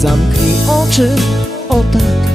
Zamknij oczy, o tak.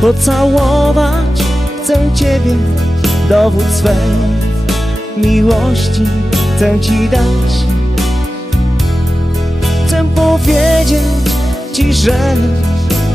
Pocałować chcę Ciebie Dowód swej miłości chcę Ci dać. Chcę powiedzieć Ci, że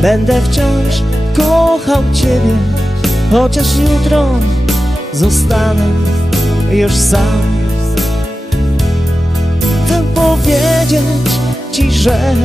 Będę wciąż kochał Ciebie. Chociaż jutro zostanę już sam. Chcę powiedzieć Ci, że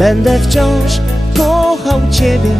Będę wciąż kochał Ciebie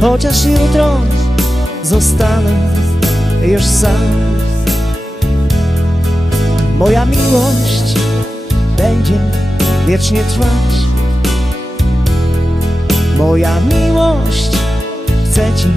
Chociaż jutro zostanę już sam. Moja miłość będzie wiecznie trwać. Moja miłość chce Ci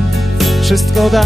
wszystko dać.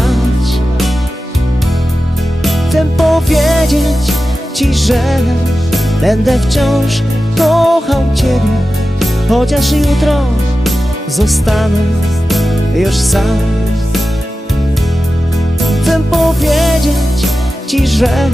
Chcę powiedzieć Ci, że będę wciąż kochał Ciebie Chociaż jutro zostanę już sam. Chcę powiedzieć Ci, że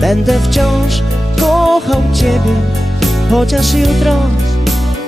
będę wciąż kochał Ciebie. Chociaż jutro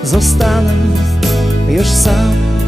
zostanę już sam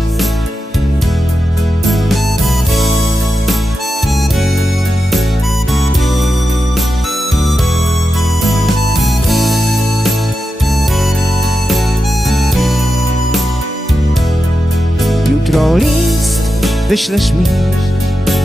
Jutro list wyślesz mi,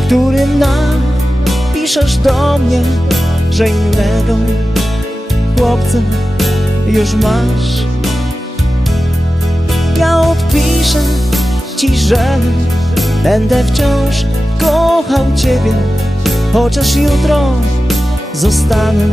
którym napiszesz do mnie, że innego chłopca już masz. Ja odpiszę ci, że będę wciąż kochał ciebie, chociaż jutro zostanę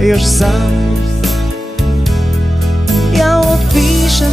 już sam. Ja odpiszę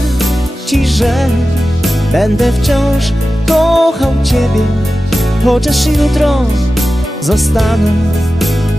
ci, że będę wciąż kochał ciebie, chociaż jutro zostanę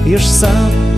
już sam.